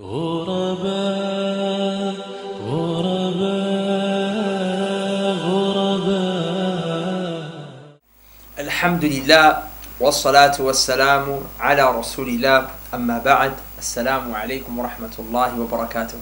غرباء غرباء غرباء الحمد لله والصلاة والسلام على رسول الله أما بعد السلام عليكم ورحمة الله وبركاته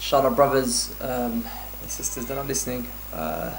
Inshallah brothers um, and sisters that are listening uh,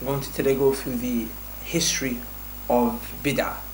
I'm going to today go through the history of bid'ah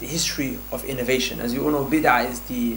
the history of innovation as you all know bid'ah is the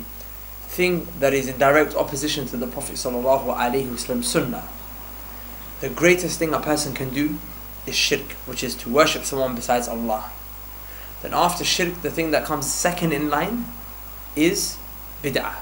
thing that is in direct opposition to the Prophet wasallam sunnah the greatest thing a person can do is shirk, which is to worship someone besides Allah. Then after shirk, the thing that comes second in line is bid'ah.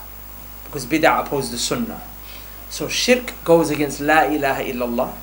Because bid'ah opposes the sunnah. So shirk goes against la ilaha illallah,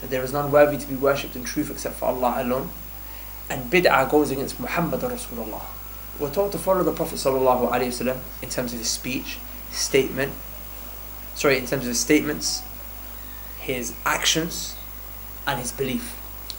that there is none worthy to be worshipped in truth except for Allah alone. And bid'ah goes against Muhammad Rasulullah. We're told to follow the Prophet wasallam in terms of his speech, statement, sorry, in terms of his statements, his actions, and his belief.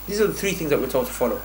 These are the three things that we're told to follow.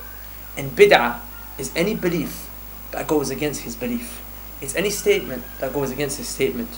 And bid'ah is any belief that goes against his belief. It's any statement that goes against his statement.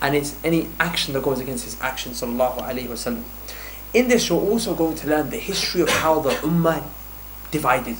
And it's any action that goes against his action. Sallallahu Wasallam. In this, you're also going to learn the history of how the Ummah divided.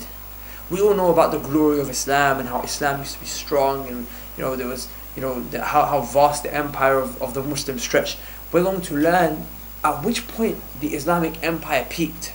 We all know about the glory of Islam and how Islam used to be strong and you know there was you know the, how, how vast the empire of, of the Muslims stretched. We're going to learn at which point the Islamic empire peaked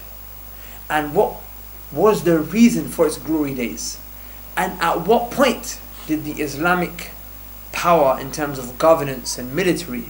and what was the reason for its glory days and at what point did the Islamic power in terms of governance and military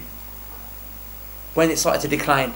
when it started to decline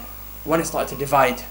when it started to divide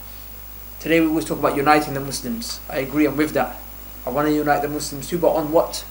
today we always talk about uniting the Muslims I agree I'm with that I want to unite the Muslims too but on what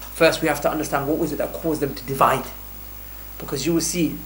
first we have to understand what was it that caused them to divide because you will see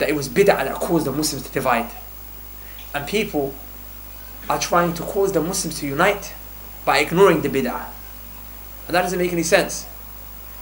that it was bid'ah that caused the Muslims to divide. And people are trying to cause the Muslims to unite by ignoring the bid'ah. And that doesn't make any sense.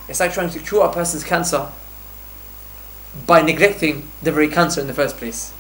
It's like trying to cure a person's cancer by neglecting the very cancer in the first place.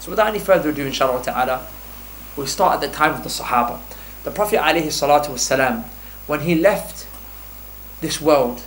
So without any further ado, inshallah ta'ala, we start at the time of the Sahaba. The Prophet wasalam, when he left this world,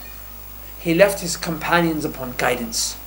he left his companions upon guidance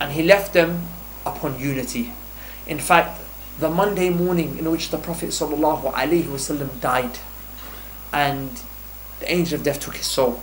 and he left them upon unity. In fact, the Monday morning in which the Prophet ﷺ died and the angel of death took his soul,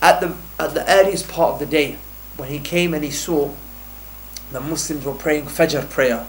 at the, at the earliest part of the day, when he came and he saw the Muslims were praying Fajr prayer,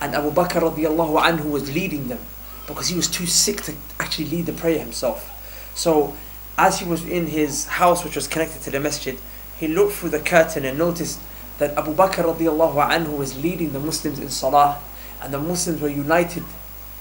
and Abu Bakr radiallahu anhu was leading them because he was too sick to actually lead the prayer himself. So, as he was in his house, which was connected to the masjid, he looked through the curtain and noticed that Abu Bakr radiallahu anhu was leading the Muslims in Salah and the Muslims were united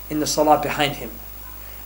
in the Salah behind him.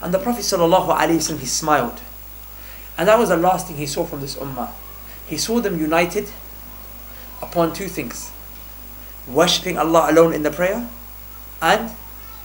And the Prophet sallallahu alaihi wasallam he smiled. And that was the last thing he saw from this ummah. He saw them united upon two things. Worshipping Allah alone in the prayer and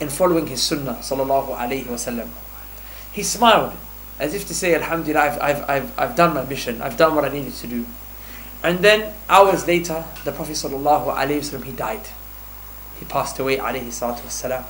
in following his sunnah sallallahu alaihi wasallam. He smiled as if to say, Alhamdulillah, I've, I've, I've, I've done my mission, I've done what I needed to do. And then hours later, the Prophet sallallahu alayhi wasallam, he died. He passed away alayhi salatu.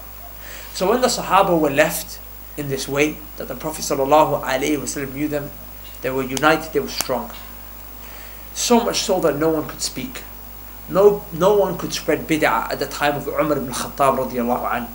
So when the Sahaba were left in this way, that the Prophet sallallahu alayhi wasallam knew them, they were united, they were strong. So much so that no one could speak. No, no one could spread bid'ah at the time of Umar ibn Khattab radiallahu anhu.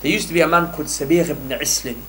There used to be a man called Sabir ibn Islin.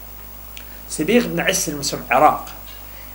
Sabir ibn Islin was from Iraq.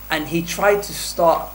And he tried to start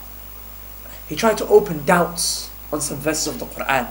he tried to open doubts on some verses of the Quran.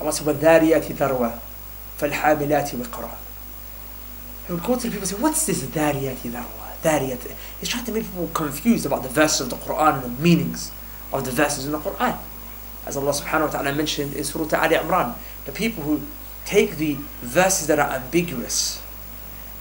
Allah said, وَالذَّارِيَاتِ ذَرْوَةً فَالْحَامِلَاتِ وِقْرًا He would go to the people and say, what's this ذَارِيَاتِ ذَرْوَةً ذَارِيَاتِ He's trying to make people confused about the verses of the Quran and the meanings of the verses in the Quran. As Allah subhanahu wa ta'ala mentioned in Surah Ali Imran, the people who take the verses that are ambiguous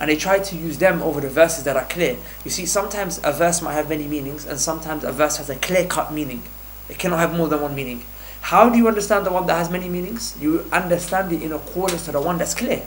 and they try to use them over the verses that are clear. You see, sometimes a verse might have many meanings, and sometimes a verse has a clear cut meaning. It cannot have more than one meaning. How do you understand the one that has many meanings? You understand it in accordance to the one that's clear.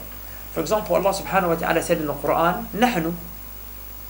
For example, Allah subhanahu wa ta'ala said in the Quran, Nahnu.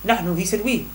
Nahnu, He said we.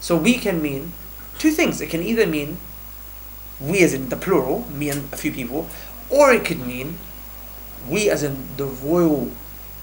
So we can mean two things. It can either mean we as in the plural, me and a few people, or it could mean we as in the royal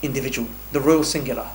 individual, the royal singular.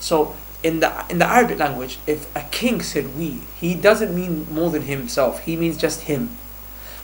So in the in the Arabic language, if a king said we, he doesn't mean more than himself. He means just him.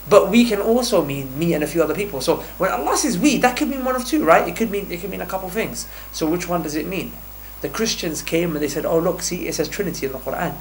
But we can also mean me and a few other people. So when Allah says we, that could mean one of two, right? It could mean it could mean a couple things. So which one does it mean? The Christians came and they said, "Oh look, see, it says Trinity in the Quran,"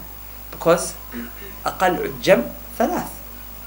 because أقل جم ثلاث.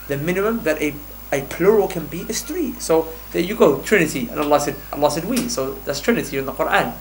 The minimum that a a plural can be is three. So there you go, Trinity. And Allah said, Allah said we. So that's Trinity in the Quran.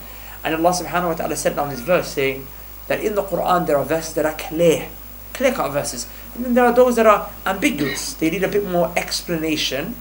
And Allah subhanahu wa ta'ala said down this verse saying that in the Quran there are verses that are clear, clear cut verses. And then there are those that are ambiguous. They need a bit more explanation.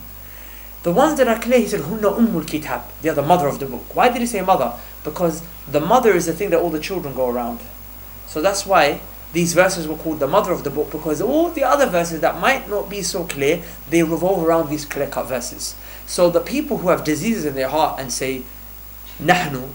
The ones that are clear, he said, Hunna ummul kitab. They are the mother of the book. Why did he say mother? Because the mother is the thing that all the children go around. So that's why these verses were called the mother of the book because all the other verses that might not be so clear, they revolve around these clear cut verses. So the people who have diseases in their heart and say, Nahnu,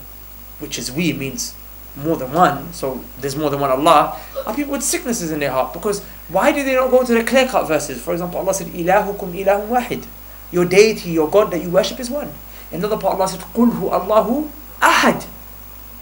which is we, means more than one, so there's more than one Allah, are people with sicknesses in their heart. Because why do they not go to the clear cut verses? For example, Allah said, Ilahukum ilahum wahid. Your deity, your God that you worship is one. Another part, Allah said, Qulhu Allahu ahad.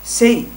Say,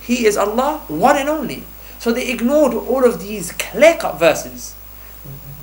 He is Allah, one and only. So they ignored all of these clear cut verses.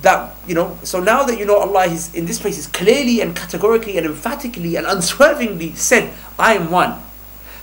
That, you know, so now that you know Allah is in this place is clearly and categorically and emphatically and unswervingly said, I am one.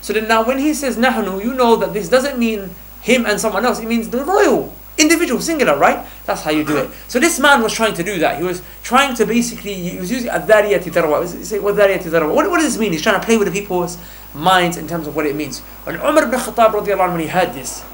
So then now when he says nahnu, you know that this doesn't mean him and someone else, it means the royal, individual, singular, right? That's how you do it. So this man was trying to do that. He was trying to basically, he was using adhariyati darwa. Say, what? What, does this mean? He's trying to play with the people's minds in terms of what it means. When Umar ibn Khattab radiallahu anhu, when he heard this,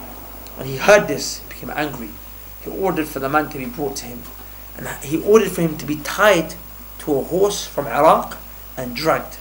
when he heard this, he became angry. He ordered for the man to be brought to him. And he ordered for him to be tied to a horse from Iraq and dragged.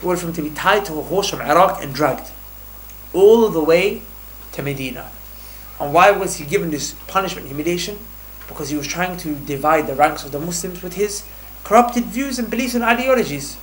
He ordered for him to be tied to a horse from Iraq and dragged. All the way to Medina. And why was he given this punishment, humiliation? Because he was trying to divide the ranks of the Muslims with his corrupted views and beliefs and ideologies.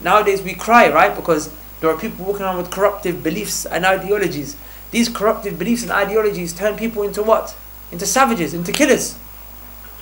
Nowadays we cry, right? Because there are people walking around with corruptive beliefs and ideologies. These corruptive beliefs and ideologies turn people into what? Into savages, into killers.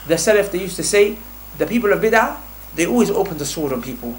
The Salaf, they used to say, the people of Bid'ah, they always open the sword on people.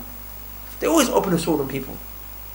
They always open the sword on people.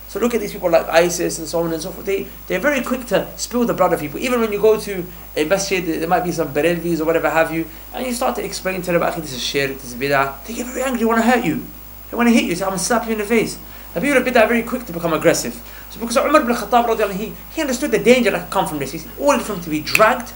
So look at these people like ISIS and so on and so forth. They, they're very quick to spill the blood of people. Even when you go to a masjid, there might be some Barelvis or whatever have you, and you start to explain to them, okay, this is shirk, this is bid'ah. They get very angry, they want to hurt you. They want to hit you, so I'm going to slap you in the face. The people of bid'ah are very quick to become aggressive. So because Umar ibn Khattab, he, he understood the danger that come from this. He ordered him to be dragged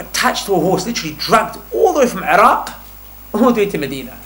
attached to a horse, literally dragged all the way from Iraq all the way to Medina.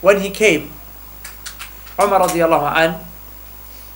When he came, Umar radiallahu an,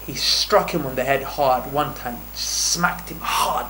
he struck him on the head hard one time, smacked him hard.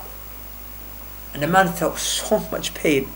And the man felt so much pain.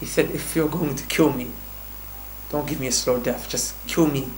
He said, If you're going to kill me, don't give me a slow death, just kill me.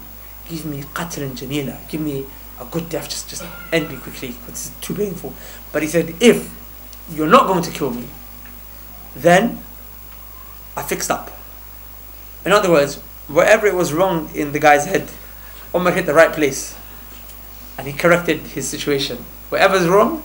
Give me qatl jamila, give me a good death, just, just end me quickly, because it's too painful. But he said, If you're not going to kill me, then I fixed up. In other words, wherever it was wrong in the guy's head, Umar hit the right place. And he corrected his situation. Wherever's wrong,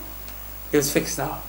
it was fixed now.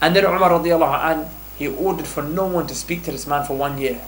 And then Umar radiallahu an, he ordered for no one to speak to this man for one year.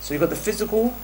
So you got the physical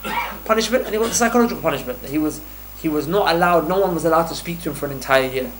punishment and you got the psychological punishment. He was he was not allowed, no one was allowed to speak to him for an entire year.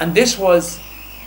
And this was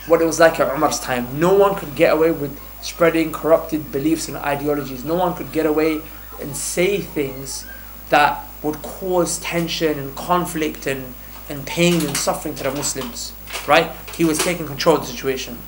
what it was like at Umar's time. No one could get away with spreading corrupted beliefs and ideologies. No one could get away and say things that would cause tension and conflict and, and pain and suffering to the Muslims. Right? He was taking control of the situation.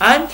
And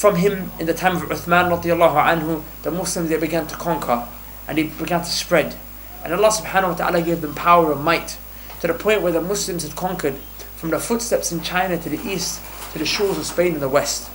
from him in the time of Uthman anhu, the Muslims they began to conquer and they began to spread. And Allah subhanahu wa ta'ala gave them power and might to the point where the Muslims had conquered from the footsteps in China to the east to the shores of Spain in the west.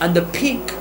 And the peak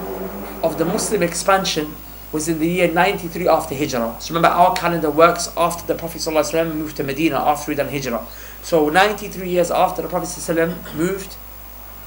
of the Muslim expansion was in the year 93 after Hijrah. So remember, our calendar works after the Prophet ﷺ moved to Medina after he done Hijrah. So 93 years after the Prophet ﷺ moved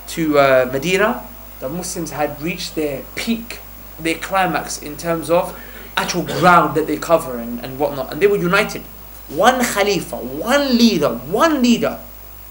to uh, Medina, the Muslims had reached their peak, their climax in terms of actual ground that they cover and, and whatnot. And they were united. One Khalifa, one leader, one leader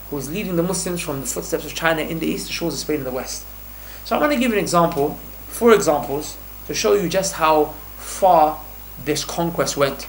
who was leading the Muslims from the footsteps of China in the east to shores of Spain in the west. So I'm going to give you an example, four examples, to show you just how far this conquest went.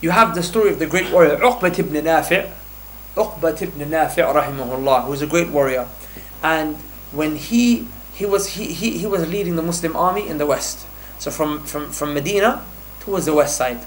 You have the story of the great warrior Uqbat ibn Nafi', Uqbat ibn Nafi' rahimahullah, who was a great warrior. And when he he was he, he, he was leading the Muslim army in the west. So from, from, from Medina towards the west side,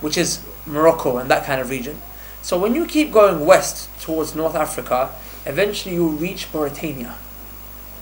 which is Morocco and that kind of region. So when you keep going west towards North Africa, eventually you'll reach Mauritania,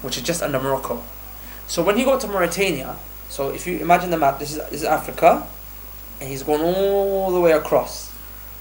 which is just under Morocco. So when he got to Mauritania, so if you imagine the map, this is, this is Africa, and he's gone all the way across.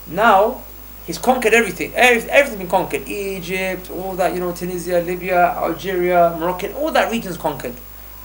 Now, he's conquered everything. Every, everything been conquered. Egypt, all that, you know, Tunisia, Libya, Algeria, Morocco, all that region's conquered.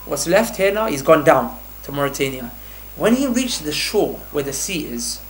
What's left here now, he's gone down to Mauritania. When he reached the shore where the sea is,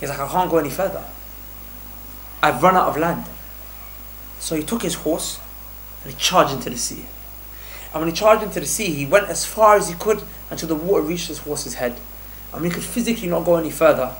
he's like, I can't go any further. I've run out of land. So he took his horse and he charged into the sea. And when he charged into the sea, he went as far as he could until the water reached his horse's head. And when he could physically not go any further,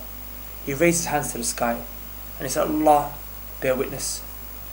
he raised his hands to the sky and he said, Allah, bear witness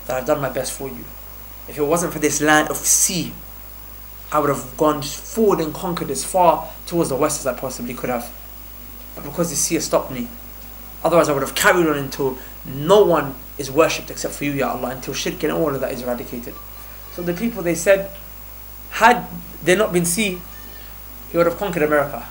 that I've done my best for you. If it wasn't for this land of sea, I would have gone forward and conquered as far towards the west as I possibly could have. But because the sea has stopped me, otherwise I would have carried on until no one is worshipped except for you, Ya Allah, until shirk and all of that is eradicated. So the people, they said, had there not been sea, he would have conquered America.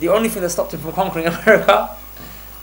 The only thing that stopped him from conquering America,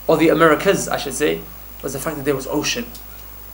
or the Americas, I should say, was the fact that there was ocean.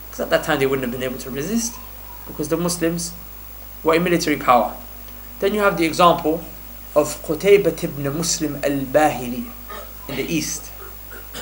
Because at that time they wouldn't have been able to resist, because the Muslims were a military power. Then you have the example of Qutayba ibn Muslim al-Bahili in the east.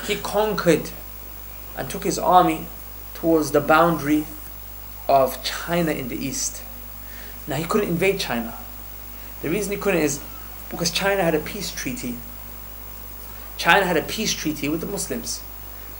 He conquered and took his army towards the boundary of China in the east. Now he couldn't invade China. The reason he couldn't is because China had a peace treaty. China had a peace treaty with the Muslims.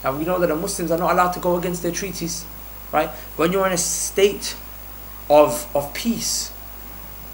Now we know that the Muslims are not allowed to go against their treaties, right? When you're in a state of, of peace,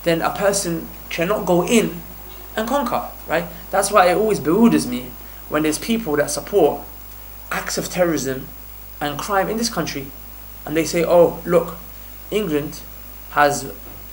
then a person cannot go in and conquer, right? That's why it always bewilders me when there's people that support acts of terrorism and crime in this country and they say, oh, look, England has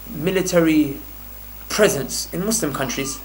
military presence in Muslim countries.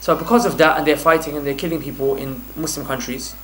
So because of that, and they're fighting and they're killing people in Muslim countries,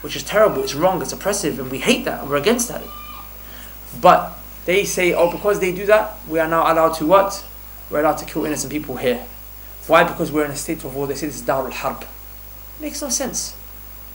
which is terrible, it's wrong, it's oppressive, and we hate that, and we're against that. But they say, oh, because they do that, we are now allowed to what? We're allowed to kill innocent people here. Why? Because we're in a state of war. They say this is Dar al-Harb. Makes no sense.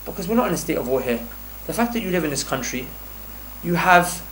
Because we're not in a state of war here. The fact that you live in this country, you have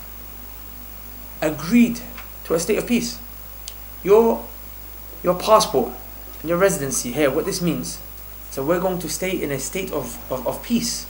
agreed to a state of peace. Your, your passport your residency here, what this means, so we're going to stay in a state of, of, of peace.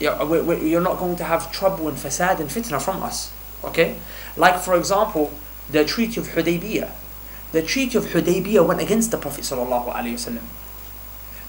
You're, uh, we- we- you're not going to have trouble and fasad and fitna from us. Okay? Like, for example, the Treaty of Hudaybiyah. The Treaty of Hudaybiyah went against the Prophet. wasallam.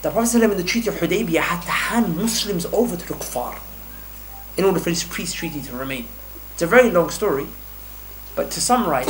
The Prophet in the Treaty of Hudaybiyah had to hand Muslims over to the kuffar in order for this peace treaty to remain. It's a very long story, but to summarize,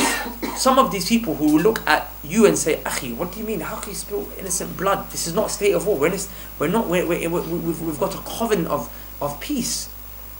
some of these people who look at you and say, Akhi, what do you mean? How can you spill innocent blood? This is not a state of war. We're, in we're not, we're, we're, we we've, we've got a covenant of, of peace.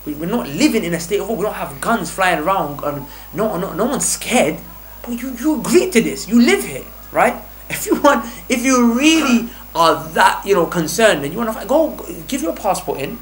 We, we're not living in a state of war. We don't have guns flying around. And no, no, no one's scared. But you, you agreed to this. You live here, right? If you want, if you really are that, you know, concerned and you want to go, give your passport in,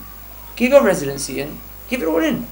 give your residency in, give it all in.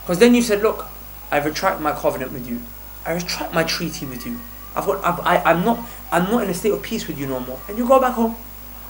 Because then you said, look, I retract my covenant with you. I retract my treaty with you. I've got, I've, I, I'm not, I'm not in a state of peace with you no more. And you go back home,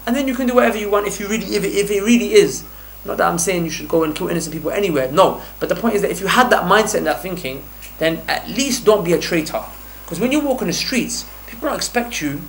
and then you can do whatever you want if you really, if it, if it really is. Not that I'm saying you should go and kill innocent people anywhere. No, but the point is that if you had that mindset and that thinking, then at least don't be a traitor. Because when you walk on the streets, people don't expect you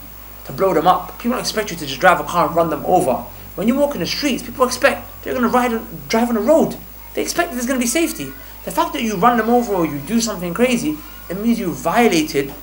to blow them up. People don't expect you to just drive a car and run them over. When you walk in the streets, people expect they're going to ride, drive on the road. They expect that there's going to be safety. The fact that you run them over or you do something crazy, it means you violated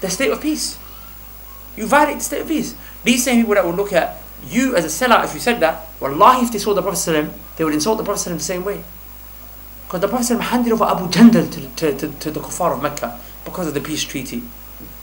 the state of peace. You violate the state of peace. These same people that will look at you as a sellout if you said that, wallahi, if they saw the Prophet, they would insult the Prophet the same way. Because the Prophet handed over Abu Jandal to, to, to, to, the kuffar of Mecca because of the peace treaty.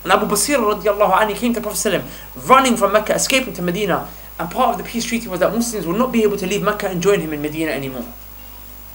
And Abu Basir radiallahu anhu came to the Prophet running from Mecca, escaping to Medina. And part of the peace treaty was that Muslims would not be able to leave Mecca and join him in Medina anymore.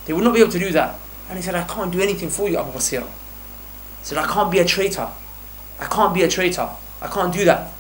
They would not be able to do that. And he said, I can't do anything for you, Abu Basir. He said, I can't be a traitor. I can't be a traitor. I can't do that.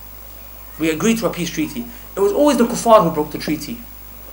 We agreed to a peace treaty. It was always the kuffar who broke the treaty.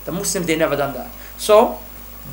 The Muslims, they never done that. So,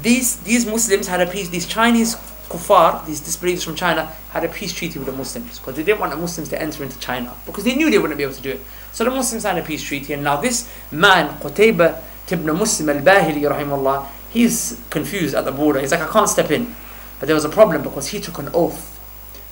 these these Muslims had a peace. These Chinese kuffar, these disbelievers from China, had a peace treaty with the Muslims because they didn't want the Muslims to enter into China because they knew they wouldn't be able to do it. So the Muslims had a peace treaty, and now this man Qutayba ibn Muslim al-Bahili, rahimahullah, he's confused at the border. He's like, I can't step in. But there was a problem because he took an oath.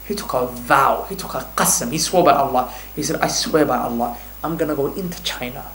He took a vow. He took a qasam. He swore by Allah. He said, I swear by Allah, I'm going to go into China.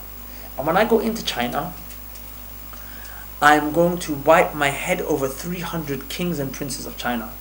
And when I go into China, I'm going to wipe my head over 300 kings and princes of China.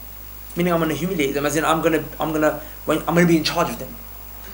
Meaning I'm going to humiliate them, as in I'm going to, I'm going to, I'm going to be in charge of them.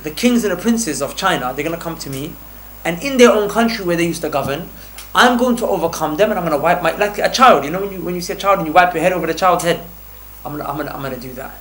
The kings and the princes of China, they're going to come to me, and in their own country where they used to govern, I'm going to overcome them, and I'm going to wipe my, like a child. You know when you when you see a child and you wipe your head over the child's head, I'm going to, I'm going to, I'm going to do that.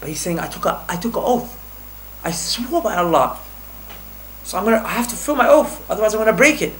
But he's saying I took a, I took an oath. I swore by Allah. So I'm gonna, I have to fill my oath, otherwise I'm gonna break it.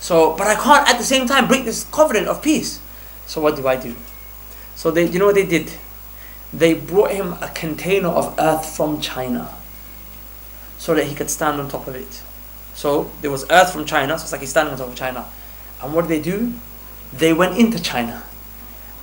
So, but I can't at the same time break this covenant of peace. So what do I do? So they, you know what they did? They brought him a container of earth from China, so that he could stand on top of it. So there was earth from China, so it's like he's standing on top of China. And what did they do? They went into China,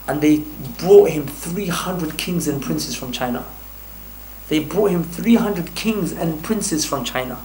and they brought him 300 kings and princes from China. They brought him 300 kings and princes from China.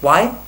Why?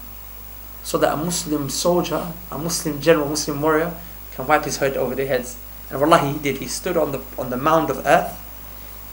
So that a Muslim soldier, a Muslim general, Muslim warrior can wipe his head over their heads. And wallahi he did. He stood on the on the mound of earth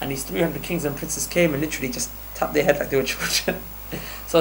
and these 300 kings and princes came and literally just tapped their head like they were children.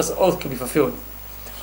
So this oath could be fulfilled.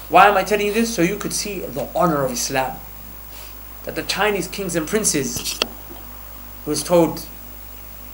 Why am I telling you this? So you could see the honor of Islam. That the Chinese kings and princes was told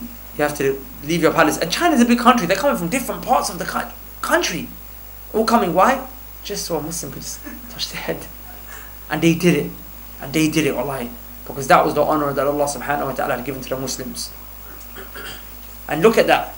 you have to leave your palace. And China is a big country. They're coming from different parts of the country. All coming. Why? Just so a Muslim could just touch their head. And they did it. And they did it, wallahi. Because that was the honor that Allah subhanahu wa ta'ala had given to the Muslims. And look at that.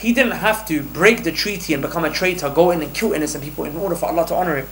He didn't have to break the treaty and become a traitor, go in and kill innocent people in order for Allah to honor him.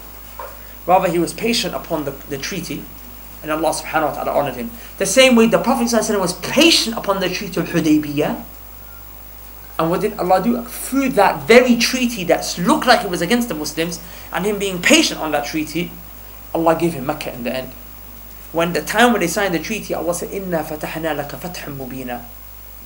Rather, he was patient upon the, the treaty and Allah subhanahu wa ta'ala honored him. The same way the Prophet was patient upon the treaty of Hudaybiyah. And what did Allah do? Through that very treaty that looked like it was against the Muslims, and him being patient on that treaty, Allah gave him Mecca in the end. When the time when they signed the treaty, Allah said, Inna fatahna laka fatham mubina.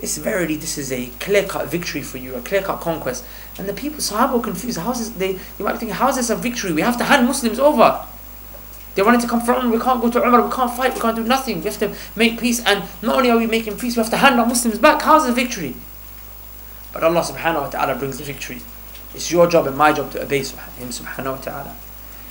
It's verily this is a clear cut victory for you, a clear cut conquest. And the people, Sahaba were confused. How is this, they, you might be thinking, how is this a victory? We have to hand Muslims over. They wanted to confront we can't go to Umrah, we can't fight, we can't do nothing. We have to make peace, and not only are we making peace, we have to hand our Muslims back. How's the victory? But Allah subhanahu wa ta'ala brings the victory. It's your job and my job to obey Him subhanahu wa ta'ala.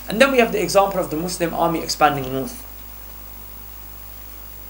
And then we have the example of the Muslim army expanding north.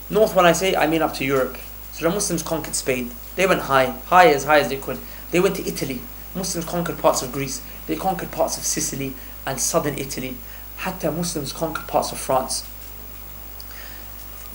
North, when I say, I mean up to Europe. So the Muslims conquered Spain. They went high, high as high as they could. They went to Italy. Muslims conquered parts of Greece. They conquered parts of Sicily and southern Italy. Hatta Muslims conquered parts of France.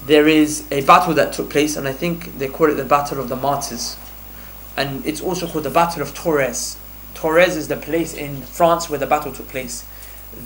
There is a battle that took place, and I think they call it the Battle of the Martyrs. And it's also called the Battle of Torres. Torres is the place in France where the battle took place.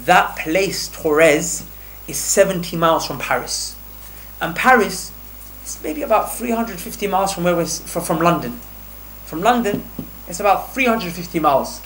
That place, Torres, is 70 miles from Paris. And Paris is maybe about 350 miles from where we're from London. From London, it's about 350 miles.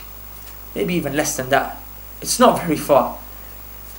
Maybe even less than that. It's not very far.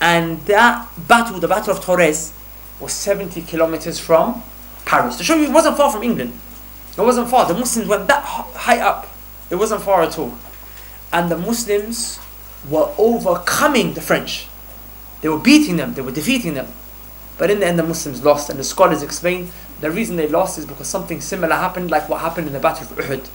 And that battle, the Battle of Torres, was 70 kilometers from Paris. To show you it wasn't far from England. It wasn't far. The Muslims went that high up. It wasn't far at all. And the Muslims were overcoming the French. They were beating them, they were defeating them. But in the end, the Muslims lost. And the scholars explain the reason they lost is because something similar happened, like what happened in the Battle of Uhud.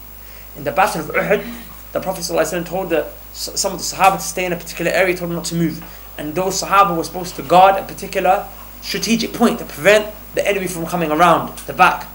In the Battle of Uhud, the Prophet ﷺ told the, some of the Sahaba to stay in a particular area, told them not to move and those Sahaba were supposed to guard a particular strategic point to prevent the enemy from coming around the back.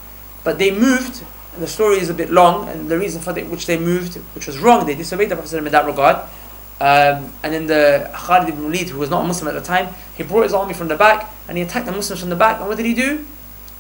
But they moved, and the story is a bit long, and the reason for the, which they moved, which was wrong, they disobeyed the Prophet ﷺ in that regard. Um, and then the Khalid ibn Walid, who was not a Muslim at the time, he brought his army from the back and he attacked the Muslims from the back. And what did he do?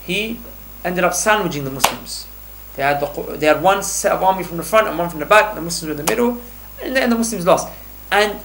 He ended up sandwiching the Muslims. They had, the, they had one set of army from the front and one from the back, the Muslims were in the middle, and then the Muslims lost. And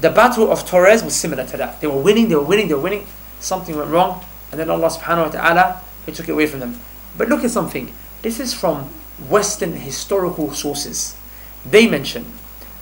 the battle of Torres was similar to that. They were winning, they were winning, they were winning. Something went wrong, and then Allah subhanahu wa ta'ala He took it away from them. But look at something. This is from Western historical sources. They mention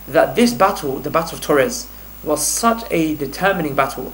that this battle, the Battle of Torres, was such a determining battle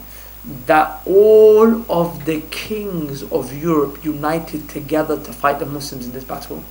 that all of the kings of Europe united together to fight the Muslims in this battle.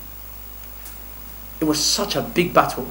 It was such a big battle.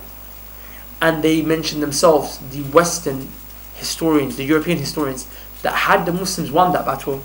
And they mentioned themselves, the Western historians, the European historians, that had the Muslims won that battle,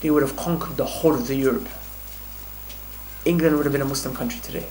they would have conquered the whole of the Europe. England would have been a Muslim country today.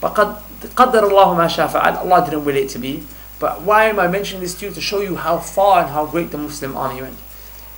But قد قدر الله ما شاء فعل. Allah didn't will it to be. but why am I mentioning this to you? To show you how far and how great the Muslim army went.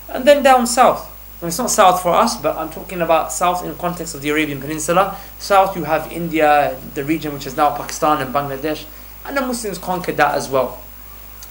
And then down south. And it's not south for us, but I'm talking about south in the context of the Arabian Peninsula. South you have India, the region which is now Pakistan and Bangladesh. And the Muslims conquered that as well.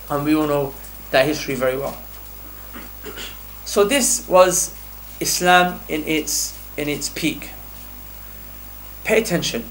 And we all know that history very well. So this was Islam in its in its peak. Pay attention.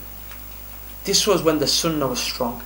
This was when the Sunnah was strong.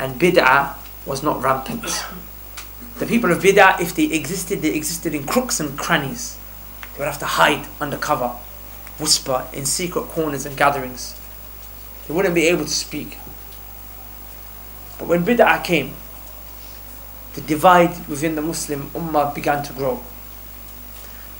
And Bid'ah was not rampant. The people of Bid'ah, if they existed, they existed in crooks and crannies. They would have to hide under cover, whisper in secret corners and gatherings. They wouldn't be able to speak. But when Bid'ah came, the divide within the Muslim Ummah began to grow.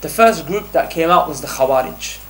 The first group that came out was the Khawarij.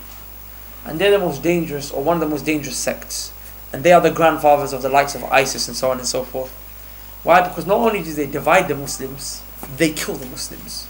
And they're the most dangerous, or one of the most dangerous sects. And they are the grandfathers of the likes of ISIS and so on and so forth. Why? Because not only do they divide the Muslims, they kill the Muslims.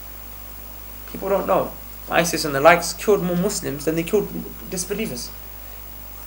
People don't know. ISIS and the likes killed more Muslims than they killed disbelievers.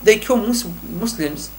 They kill mus- Muslims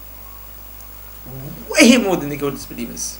way more than they killed disbelievers.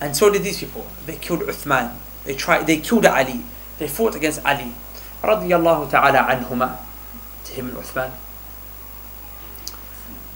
And so did these people. They killed Uthman. They tried. They killed Ali. They fought against Ali. Radiyallahu ta'ala anhuma. To him and Uthman.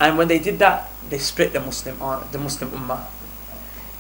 And when they did that, they split the Muslim the Muslim Ummah.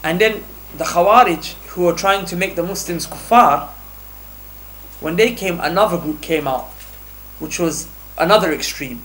And then the Khawarij, who were trying to make the Muslims kuffar, when they came, another group came out, which was another extreme.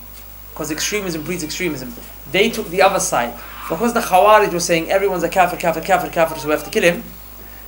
Because extremism breeds extremism. They took the other side. Because the Khawarij were saying everyone's a kafir, kafir, kafir, kafir, so we have to kill him.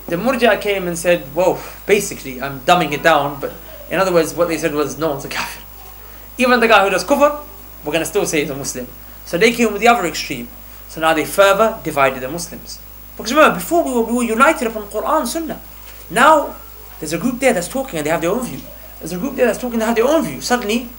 The Murja came and said, whoa, basically, I'm dumbing it down, but in other words, what they said was, no one's a kafir. Even the guy who does kufr, we're going to still say he's a Muslim. So they came with the other extreme. So now they further divided the Muslims. Because remember, before we were, we were united upon Quran, Sunnah. Now, there's a group there that's talking and they have their own view. There's a group there that's talking and they have their own view. Suddenly,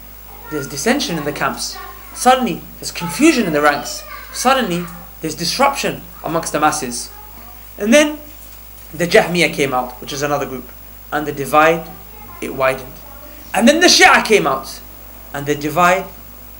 there's dissension in the camps. Suddenly, there's confusion in the ranks. Suddenly, there's disruption amongst the masses. And then, the Jahmiyyah came out, which is another group. And the divide, it widened. And then the Shia came out. And the divide,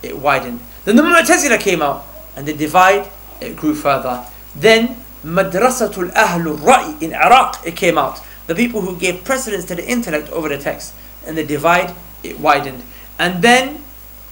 it widened. Then the Mu'tazila came out. And the divide, it grew further. Then, Madrasatul Ahlul Ra'i in Iraq, it came out. The people who gave precedence to the intellect over the text. And the divide, it widened. And then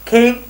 came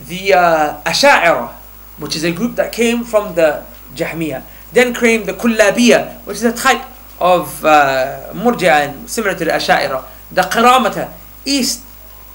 the uh, Asha'ira, which is a group that came from the Jahmiyyah. Then came the Kullabiyah, which is a type of uh, Murji'ah, similar to the Asha'ira. The Qaramata, east,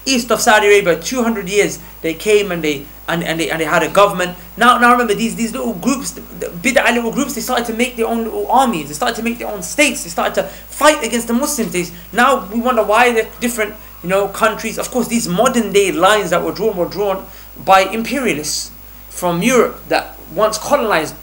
east of Saudi Arabia, 200 years, they came and they and, and, they, and they had a government. Now, now remember these these little groups, the, bid'ah little groups, they started to make their own little armies. They started to make their own states. They started to fight against the Muslims. They, now we wonder why the different you know countries. Of course, these modern day lines that were drawn were drawn by imperialists from Europe that once colonized.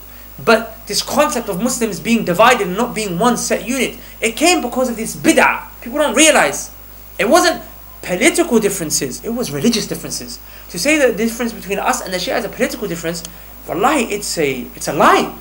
But this concept of Muslims being divided and not being one set unit, it came because of this bid'ah. People don't realize it wasn't political differences, it was religious differences. To say that the difference between us and the Shia is a political difference, wallahi, it's a, it's a lie.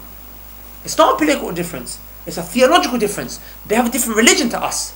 It's not a political difference, it's a theological difference. They have a different religion to us.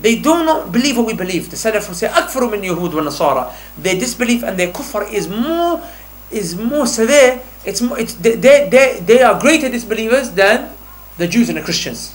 They do not believe what we believe. The Salaf will say, أكثر من يهود ونصارى. Their disbelief and their kufr is more, is more severe. It's more, it's, they, they, they, they are greater disbelievers than the Jews and the Christians.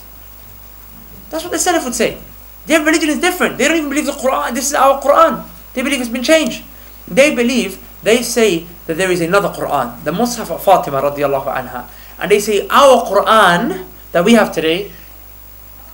That's what the Salaf would say. Their religion is different. They don't even believe the Quran. This is our Quran. They believe it's been changed. They believe, they say that there is another Quran, the Mus'haf of Fatima radiallahu anha. And they say our Quran that we have today,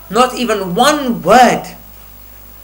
not even one word,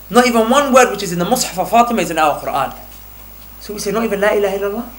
not even one word which is in the Mus'haf of Fatima is in our Quran. So we say, not even La ilaha illallah?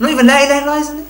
Not even La ilaha illallah, isn't it?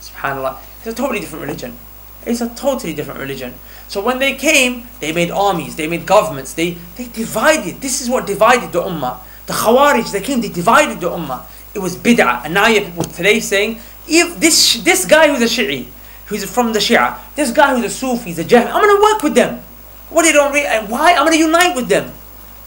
Subhanallah. It's a totally different religion. It's a totally different religion. So when they came, they made armies, they made governments, they, they divided. This is what divided the ummah. The Khawarij, they came, they divided the ummah. It was bid'ah. And now you have people today saying if this this guy who's a Shi'i, who's from the Shia, this guy who's a Sufi, he's a Jahmi, I'm gonna work with them. What they don't realize, why? I'm gonna unite with them.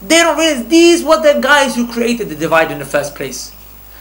They don't realize these were the guys who created the divide in the first place.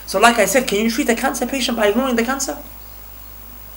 So, like I said, can you treat a cancer patient by ignoring the cancer?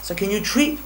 So, can you treat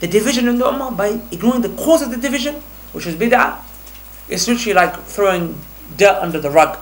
the division in the ummah by ignoring the cause of the division, which is bid'ah? It's literally like throwing dirt under the rug.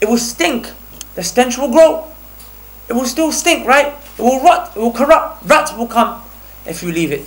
It will stink. The stench will grow. It will still stink, right? It will rot. It will corrupt. Rats will come if you leave it.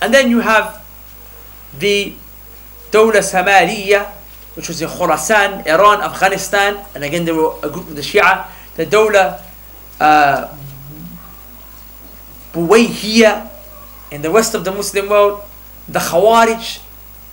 And then you have the Dawla Samariya, which was in Khurasan, Iran, Afghanistan, and again there were a group of the Shia. The Dawla uh, Buwayhiya in the west of the Muslim world. The Khawarij,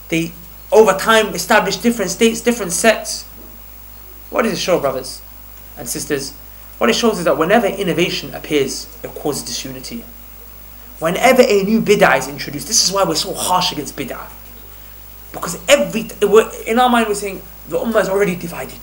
they over time established different states, different sects. What does it show, brothers and sisters? What it shows is that whenever innovation appears, it causes disunity. Whenever a new bid'ah is introduced, this is why we're so harsh against bid'ah. Because every, in our mind, we're saying the ummah is already divided.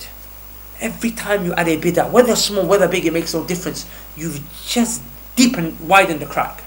Every time you add a bid'ah, whether small, whether big, it makes no difference. You've just deepened, widened the crack.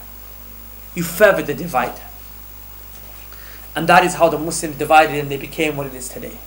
You further the divide. And that is how the Muslims divided and they became what it is today.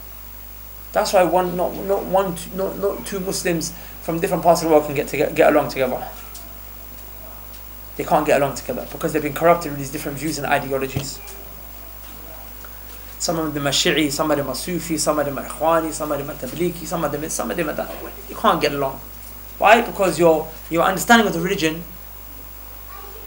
That's why one, not, not one, not, not two Muslims from different parts of the world can get, to get, get along together. They can't get along together because they've been corrupted with these different views and ideologies. Some of them are Shi'i, some of them are Sufi, some of them are Ikhwani, some of them are Tablighi, some of them some of them are that. You can't get along. Why? Because your, your understanding of the religion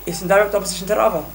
is in direct opposition to the other.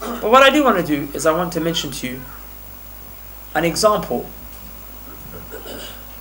But what I do want to do is I want to mention to you an example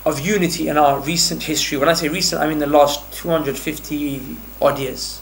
of unity in our recent history. When I say recent, I mean the last 250 odd years.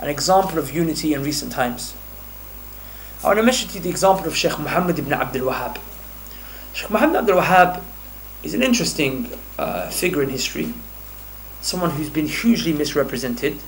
An example of unity in recent times. I want to mention to you the example of Sheikh Muhammad ibn Abdul Wahhab. Sheikh Muhammad ibn Abdul Wahhab is an interesting uh, figure in history, someone who's been hugely misrepresented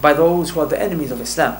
by those who are the enemies of Islam.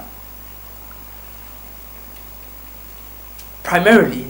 Primarily,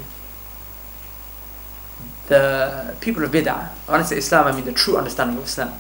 the people of Bid'ah, when I say Islam, I mean the true understanding of Islam.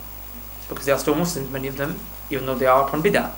Because they are still Muslims, many of them, even though they are upon Bid'ah.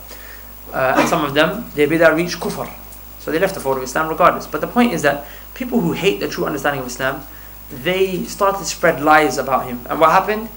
Uh, and some of them, their Bid'ah reached Kufr. So they left the fold of Islam regardless. But the point is that people who hate the true understanding of Islam, they started to spread lies about him. And what happened?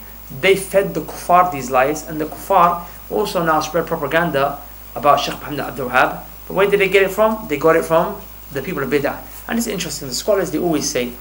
They fed the kuffar these lies, and the kuffar also now spread propaganda about Sheikh Muhammad Abdul Wahhab. But where did they get it from? They got it from the people of Bid'ah. And it's interesting, the scholars they always say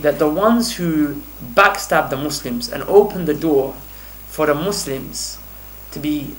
that the ones who backstab the Muslims and open the door for the Muslims to be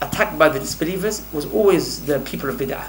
attacked by the disbelievers was always the people of Bid'ah.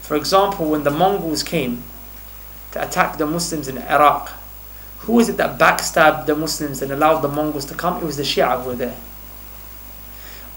For example, when the Mongols came to attack the Muslims in Iraq, who was it that backstabbed the Muslims and allowed the Mongols to come? It was the Shia who were there.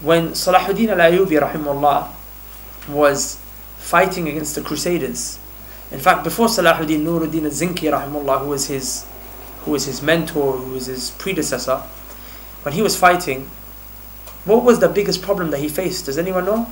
When Salahuddin al-Ayyubi rahimahullah was fighting against the Crusaders, in fact, before Salahuddin Nuruddin al-Zinki rahimahullah, who was his who was his mentor, who was his predecessor, when he was fighting, what was the biggest problem that he faced? Does anyone know?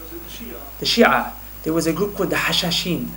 Was it the Shia? The Shia. There was a group called the Hashashin.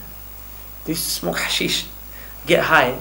They used to smoke hashish, get high,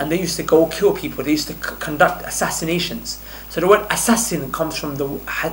and they used to go kill people. They used to c- conduct assassinations. So the word assassin comes from the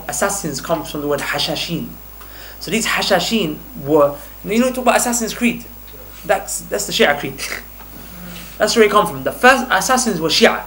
assassins comes from the word Hashashin. So these Hashashin were you know talk about Assassin's Creed. That's that's the Shia creed. that's where it come from. The first assassins were Shia.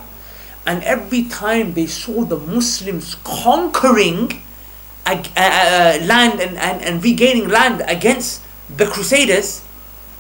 And every time they saw the Muslims conquering uh, uh, land and, and, and regaining land against the Crusaders,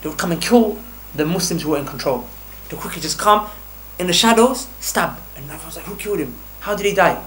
they would come and kill the Muslims who were in control. They quickly just come in the shadows, stab. And everyone's like, who killed him? How did he die?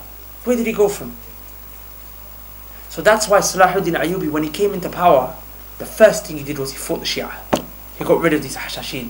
Where did he go from? So that's why Salahuddin Ayyubi, when he came into power, the first thing he did was he fought the Shia. He got rid of these Hashashin.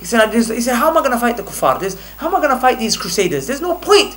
He said, he said, how am I going to fight the kuffar? There's, how am I going to fight these crusaders? There's no point.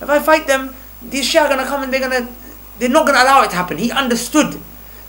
If I fight them, these Shia are going to come and they're going to, they're not going to allow it to happen. He understood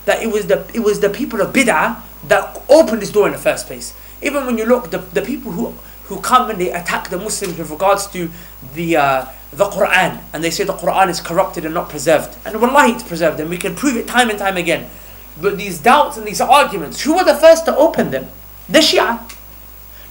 that it was the, it was the people of Bid'ah that opened this door in the first place. Even when you look, the, the people who, who come and they attack the Muslims with regards to the, uh, the Quran, and they say the Quran is corrupted and not preserved. And wallahi it's preserved, and we can prove it time and time again. But these doubts and these arguments, who were the first to open them? The Shia.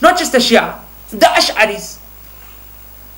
Not just the Shia, the Ash'aris.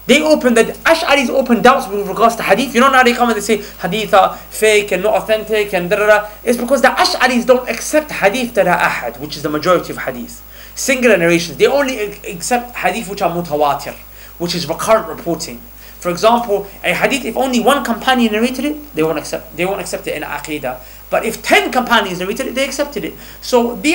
They open the Ash'aris open doubts with regards to hadith. You know now they come and they say hadith are fake and not authentic and da da da. It's because the Ash'aris don't accept hadith that are ahad, which is the majority of hadith. Singular narrations. They only accept hadith which are mutawatir, which is recurrent reporting. For example, a hadith, if only one companion narrated it, they won't accept. They won't accept it in aqidah. But if ten companions narrated it, they accepted it. So the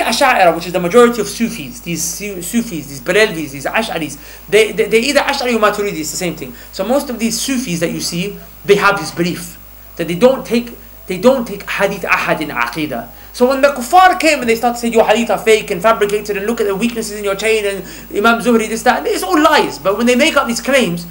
Ash'ara, which is the majority of Sufis, these Sufis, these Barelvis, these Ash'aris, they, they, they either Ash'ari or Maturidi, it's the same thing. So most of these Sufis that you see, they have this belief that they don't take they don't take hadith ahad in aqidah. So when the kuffar came and they started saying your hadith are fake and fabricated and look at the weaknesses in your chain and Imam Zuhri, this, that, it's all lies. But when they make up these claims,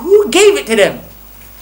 who gave it to them?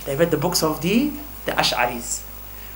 They read the books of the, the Ash'aris.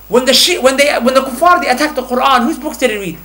When the Shi- when they when the kuffar they attacked the Quran, whose books did they read?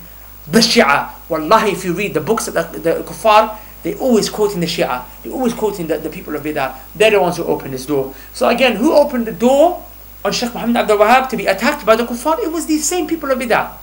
The Shia. Wallahi, if you read the books of the, the kuffar, they always quoting the Shia. They always quoting the, the people of Bidah. They're the ones who opened this door. So again, who opened the door on Sheikh Muhammad Abdul Wahhab to be attacked by the kuffar? It was these same people of Bidah.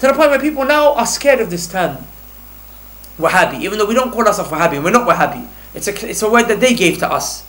To the point where people now are scared of this term. Wahhabi, even though we don't call ourselves Wahhabi, we're not Wahhabi. It's a, it's a word that they gave to us.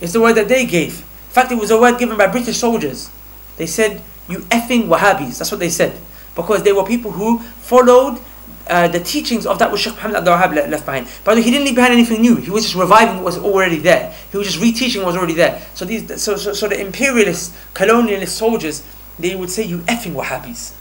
It's the word that they gave. In fact, it was a word given by British soldiers. They said, you effing Wahhabis. That's what they said. Because they were people who followed uh, the teachings of that which Sheikh Muhammad Abdul Wahhab left behind. Way, he didn't leave behind anything new. He was just reviving what was already there. He was just reteaching what was already there. So these, so, so, so the imperialist, colonialist soldiers, they would say, you effing Wahhabis.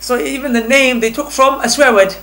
So even the name they took from a swear word.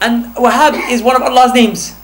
And Wahhab is one of Allah's names.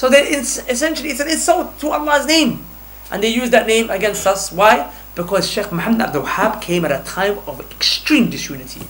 So it's essentially it's an insult to Allah's name. And they use that name against us. Why? Because Sheikh Muhammad Abdul Wahhab came at a time of extreme disunity.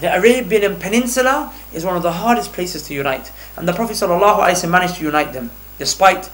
The Arabian Peninsula is one of the hardest places to unite. And the Prophet ﷺ managed to unite them. Despite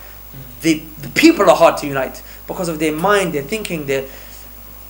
the, the people are hard to unite. Because of their mind, their thinking, their,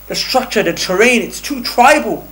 the structure, the terrain, it's too tribal.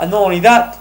And not only that,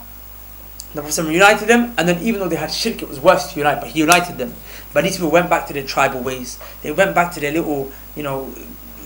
the Prophet united them, and then even though they had shirk, it was worse to unite, but he united them. But these people went back to their tribal ways. They went back to their little, you know,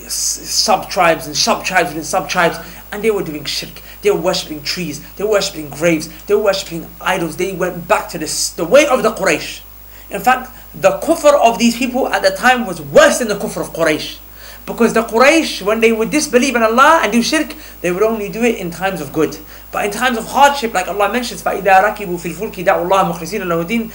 sub tribes and sub tribes within sub tribes, and they were doing shirk. They were worshipping trees. They were worshipping graves. They were worshipping idols. They went back to this, the way of the Quraysh. In fact, the kufr of these people at the time was worse than the kufr of Quraysh. Because the Quraysh, when they would disbelieve in Allah and do shirk, they would only do it in times of good. But in times of hardship, like Allah mentions, فَإِذَا رَكِبُوا فِي الْفُلْكِ دَعُوا اللَّهَ مُخْلِصِينَ لَهُ الدِّينَ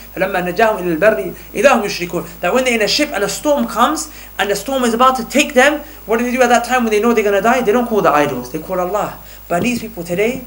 فَلَمَّا نَجَاهُمْ إِلَى الْبَرِّ إِذَا هُمْ يُشْرِكُونَ That when they're in a ship and a storm comes, and the storm is about to take them, what do they do at that time when they know they're going to die? They don't call the idols, they call Allah. But these people today,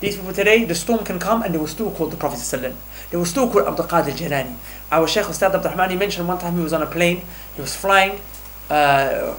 these people today, the storm can come and they will still call the Prophet ﷺ. They will still call Abdul Qadir Jilani. Our Shaykh Ustad Abdul Rahman, he mentioned one time he was on a plane, he was flying, uh,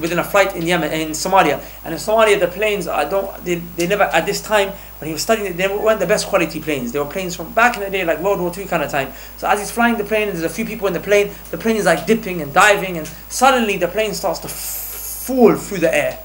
within a flight in Yemen in Somalia. And in Somalia, the planes I don't they, they never at this time when he was studying they weren't the best quality planes. They were planes from back in the day, like World War II kind of time. So as he's flying the plane, and there's a few people in the plane. The plane is like dipping and diving, and suddenly the plane starts to fall through the air.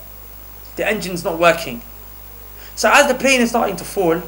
The engine's not working. So as the plane is starting to fall,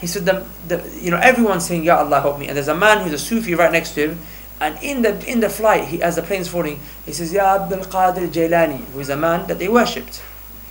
he said, the, the, you know, everyone's saying, Ya Allah, help me. And there's a man who's a Sufi right next to him. And in the in the flight, he, as the plane's falling, he says, Ya Abdul Qadir Jailani, who is a man that they worshipped.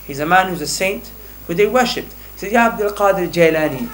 He's a man who's a saint who they worshipped. He said, Ya Abdul Qadir Jailani,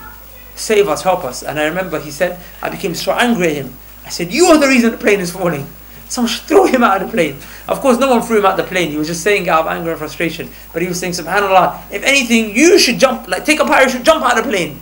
save us, help us. And I remember he said, I became so angry at him. I said, You are the reason the plane is falling. Someone throw him out of the plane. Of course, no one threw him out of the plane. He was just saying out of anger and frustration. But he was saying, Subhanallah, if anything, you should jump, like take a parachute, jump out of the plane.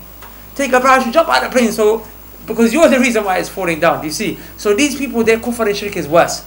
Take a parachute, jump out of the plane. So, because you're the reason why it's falling down. Do you see? So these people, their kufr and shirk is worse.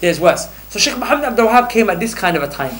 There's worse. So Sheikh Muhammad Abdul Wahhab came at this kind of a time.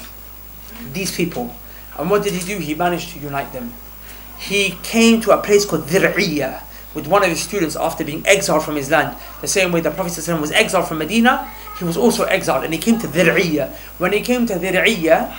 These people. And what did he do? He managed to unite them. He came to a place called Dir'iyah with one of his students after being exiled from his land. The same way the Prophet was exiled from Medina, he was also exiled and he came to Dir'iyah. When he came to Dir'iyah,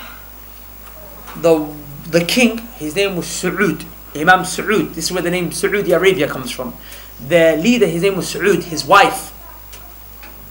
the, the king, his name was Su'ud, Imam Su'ud. This is where the name Saudi Arabia comes from. The leader, his name was Su'ud, his wife.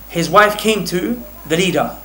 His wife came to the leader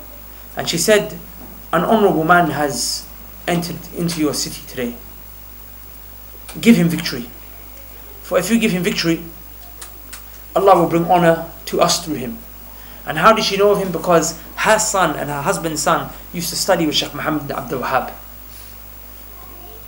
and she said, An honorable man has entered into your city today. Give him victory. For if you give him victory, Allah will bring honor to us through him. And how did she know of him? Because her son and her husband's son used to study with Sheikh Muhammad Abdul Wahab.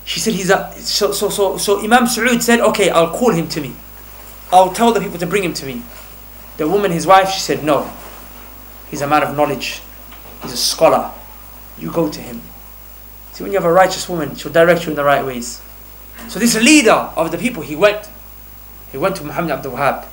She said he's a so so so so Imam Saud said, Okay, I'll call him to me. I'll tell the people to bring him to me. The woman, his wife, she said no. He's a man of knowledge. He's a scholar. You go to him. See, when you have a righteous woman, she'll direct you in the right ways. So this leader of the people, he went. He went to Muhammad Abdul Wahhab.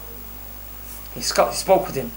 He spoke with him.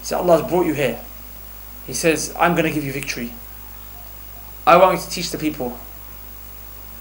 He said, Allah has brought you here. He says, I'm going to give you victory. I want you to teach the people.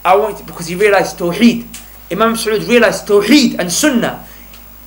I want you to, because he realized Tawheed. Imam Saud realized Tawheed and Sunnah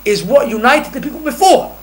is what united the people before.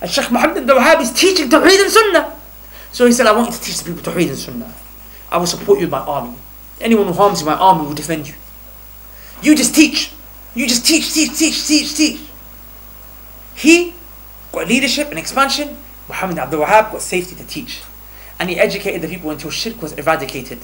And Sheikh Muhammad Abdul Wahhab is teaching Tawheed and Sunnah. So he said, I want you to teach the people Tawheed and Sunnah. I will support you with my army. Anyone who harms you, my army will defend you. You just teach. You just teach, teach, teach, teach, teach. He got leadership and expansion. Muhammad Abdul Wahhab got safety to teach. And he educated the people until shirk was eradicated.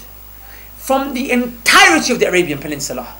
From the entirety of the Arabian Peninsula.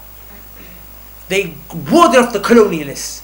They warded off the colonialists.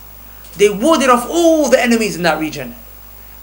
They warded off all the enemies in that region.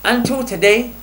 Until today,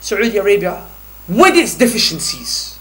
Saudi Arabia, with its deficiencies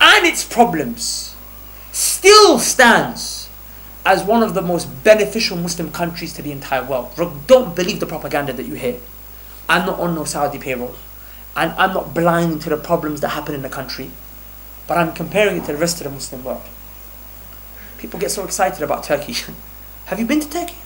and its problems, still stands as one of the most beneficial Muslim countries to the entire world. Don't believe the propaganda that you hear. I'm not on no Saudi payroll. And I'm not blind to the problems that happen in the country. But I'm comparing it to the rest of the Muslim world. People get so excited about Turkey. Have you been to Turkey?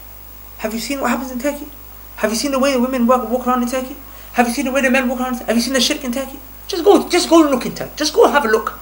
Have you seen what happens in Turkey? Have you seen the way the women walk, walk around in Turkey? Have you seen the way the men walk around? Have you seen the shirk in Turkey? Just go, just go and look in Turkey. Just go and have a look.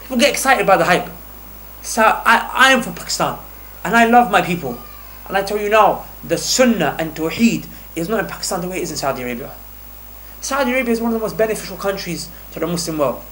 People get excited by the hype. So I, I am from Pakistan, and I love my people. And I tell you now, the Sunnah and Tawheed is not in Pakistan the way it is in Saudi Arabia. Saudi Arabia is one of the most beneficial countries to the Muslim world.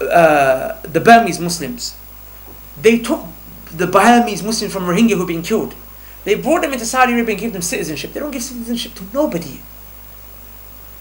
Uh, the Burmese Muslims, they took the Burmese Muslims from Rohingya who've been killed. They brought them into Saudi Arabia and gave them citizenship. They don't give citizenship to nobody.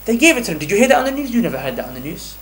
They gave it to them. Did you hear that on the news? You never heard that on the news.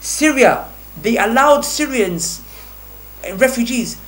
Syria, they allowed Syrians and refugees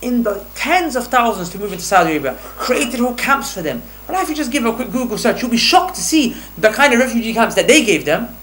in the tens of thousands to move into Saudi Arabia, created whole camps for them. Well, if you just give a quick Google search, you'll be shocked to see the kind of refugee camps that they gave them.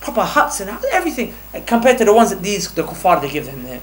Proper huts and everything, uh, compared to the ones that these, the kuffar, they give them there.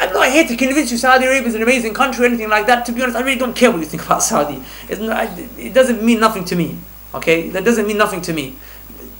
I'm not here to convince you Saudi Arabia is an amazing country or anything like that. To be honest, I really don't care what you think about Saudi. Not, it doesn't mean nothing to me. Okay, that doesn't mean nothing to me.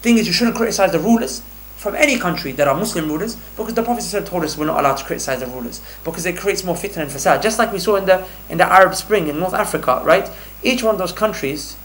Thing is, you shouldn't criticize the rulers from any country that are Muslim rulers because the Prophet told us we're not allowed to criticize the rulers because it creates more fitna and fasad. Just like we saw in the in the Arab Spring in North Africa, right? Each one of those countries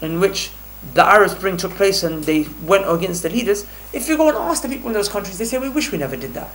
in which the Arab Spring took place and they went against the leaders, if you go and ask the people in those countries, they say, We wish we never did that.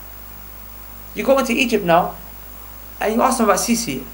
You go into Egypt now and you ask them about Sisi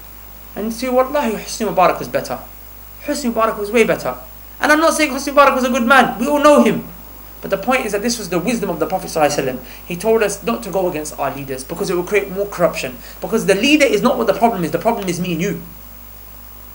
and you say, Wallahi, Husni Mubarak was better. Husni Mubarak was way better. And I'm not saying Husni Mubarak was a good man, we all know him. But the point is that this was the wisdom of the Prophet ﷺ. He told us not to go against our leaders because it will create more corruption. Because the leader is not what the problem is, the problem is me and you.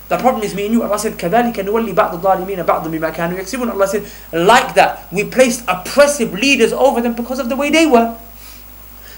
The problem is me and you. Allah said, كَذَلِكَ نُوَلِّي بَعْضُ الظَّالِمِينَ بَعْضُ بِمَا كَانُوا يَكْسِبُونَ Allah said, like that, we placed oppressive leaders over them because of the way they were.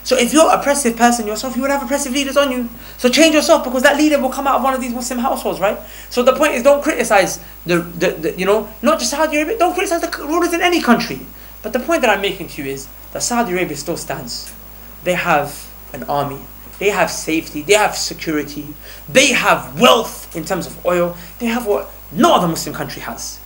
So if you're an oppressive person yourself, you will have oppressive leaders on you. So change yourself because that leader will come out of one of these Muslim households, right? So the point is don't criticize the, the, the you know, not just Saudi Arabia, don't criticize the rulers in any country. But the point that I'm making to you is that Saudi Arabia still stands. They have an army. They have safety. They have security. They have wealth in terms of oil. They have what no other Muslim country has.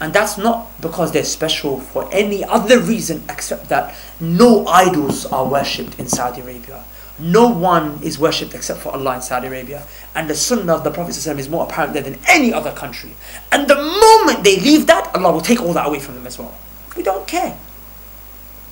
And that's not because they're special for any other reason except that no idols are worshipped in Saudi Arabia. No one is worshipped except for Allah in Saudi Arabia. And the sunnah of the Prophet is more apparent there than any other country. And the moment they leave that, Allah will take all that away from them as well. We don't care.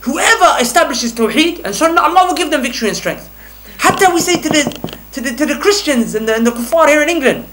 Whoever establishes Tawheed and Sunnah, Allah will give them victory and strength. Hatta we say to the, to the, to the Christians and the, and the Kuffar here in England,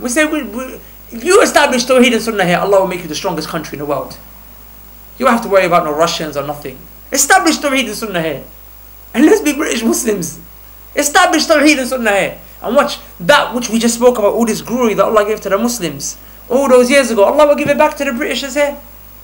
we say, we, we, if you establish Tawheed and Sunnah here, Allah will make you the strongest country in the world. You don't have to worry about no Russians or nothing. Establish Tawheed and Sunnah here. And let's be British Muslims. Establish Tawheed and Sunnah here. And watch that which we just spoke about, all this glory that Allah gave to the Muslims all those years ago, Allah will give it back to the Britishers here.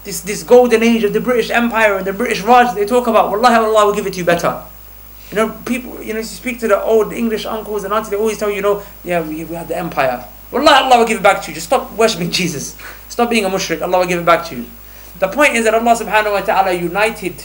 This, this golden age of the British Empire and the British Raj they talk about, Wallahi Allah will give it to you better. You know, people, you know, you speak to the old English uncles and aunties, they always tell you, you know, yeah, we, we had the empire. Wallahi Allah will give it back to you. Just stop worshipping Jesus. Stop being a mushrik. Allah will give it back to you. The point is that Allah subhanahu wa ta'ala united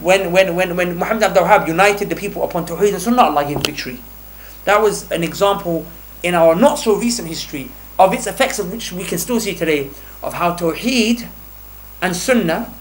when when when when Muhammad Abdul Wahhab united the people upon Tawheed and Sunnah, Allah gave victory. That was an example in our not so recent history of its effects of which we can still see today of how Tawheed and Sunnah,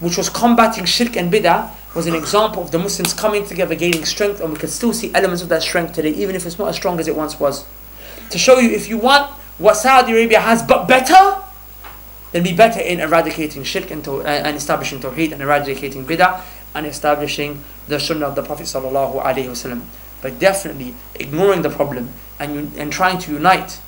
which was combating shirk and bid'ah, was an example of the Muslims coming together, gaining strength, and we can still see elements of that strength today, even if it's not as strong as it once was. To show you, if you want what Saudi Arabia has but better, then be better in eradicating shirk and, to, uh, and establishing tawheed and eradicating bid'ah and establishing the sunnah of the Prophet sallallahu alaihi wasallam. But definitely ignoring the problem and, and trying to unite,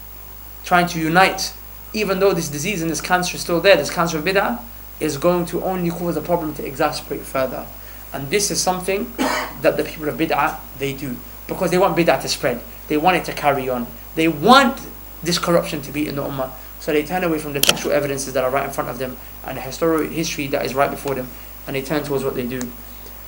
trying to unite, even though this disease and this cancer is still there, this cancer of bid'ah, is going to only cause the problem to exacerbate further. And this is something that the people of bid'ah, they do. Because they want bid'ah to spread. They want it to carry on. They want this corruption to be in the ummah. So they turn away from the textual evidences that are right in front of them and the historical history that is right before them and they turn towards what they do.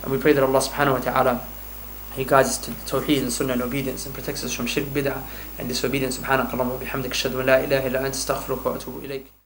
And we pray that Allah subhanahu wa ta'ala He guides us to Tawheed and Sunnah and obedience and protects us from shirk, bid'ah and disobedience. Subhanakallahumma bihamdik, shadu an la ilaha illa anta, astaghfiruka wa atubu ilayk.